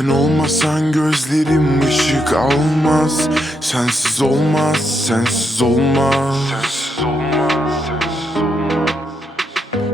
olmasan gözlerim ışık almaz. Sensiz olmaz, sensiz olmaz.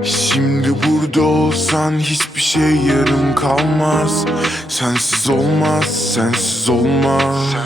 Şimdi burada olsan hiçbir şey yarım kalmaz. Sensiz olmaz, sensiz olmaz.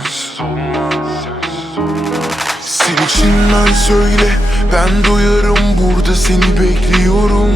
Sen içinden söyle ben duyarım. Burada seni bekliyorum.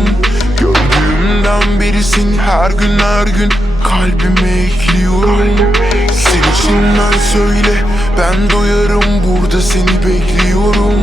Gördüğümden beri seni her gün her gün kalbime ekliyorum. Sen içinden söyle ben duyarım. Burada seni bekliyorum.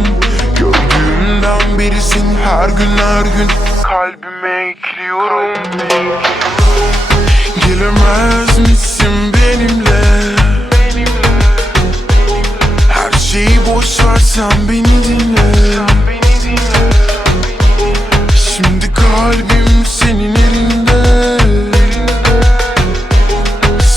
Gördüğümden beri seni her gün her gün. Kalbime ekliyorum. Gelemez misin benimle? Her şeyi boş ver sen beni dinle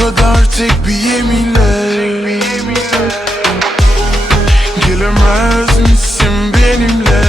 kadar tek bir yeminle. Gelemez misin benimle?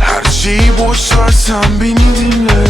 Her şeyi boş ver beni dinle.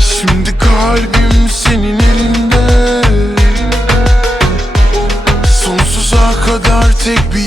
Şimdi kalbim senin elinde. Sonsuza kadar tek bir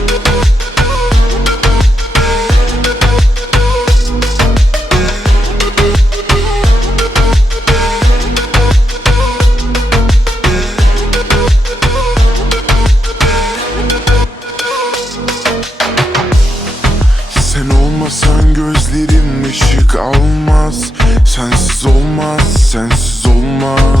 Sen olmasan gözlerim ışık almaz. Sensiz olmaz, sensiz olmaz.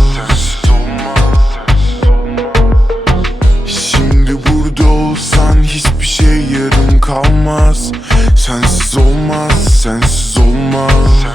Şimdi burada olsan hiçbir şey yarım kalmaz. Sensiz olmaz, sensiz olmaz.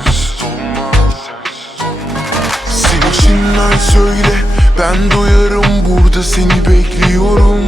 Sen içinden söyle ben duyarım burada seni bekliyorum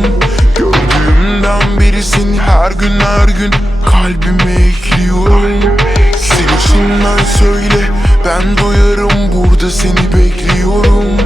Beri seni her gün her gün kalbime ekliyorum. Sen içinden söyle ben duyarım burada seni bekliyorum.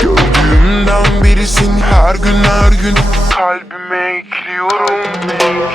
Gördüğümden beri seni her gün her gün kalbime ekliyorum.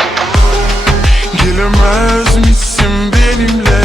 Gelemez misin benimle?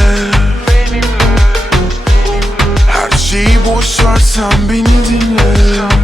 Her şeyi boş beni dinle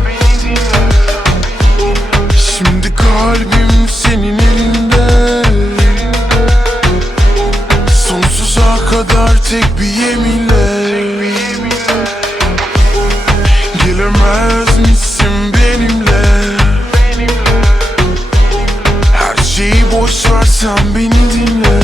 sen beni dinle.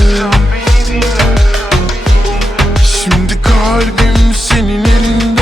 Şimdi kalbim senin elinde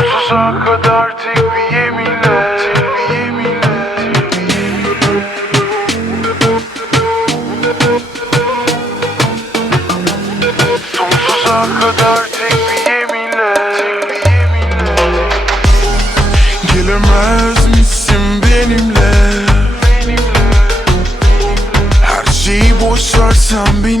boş ver